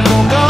不敢。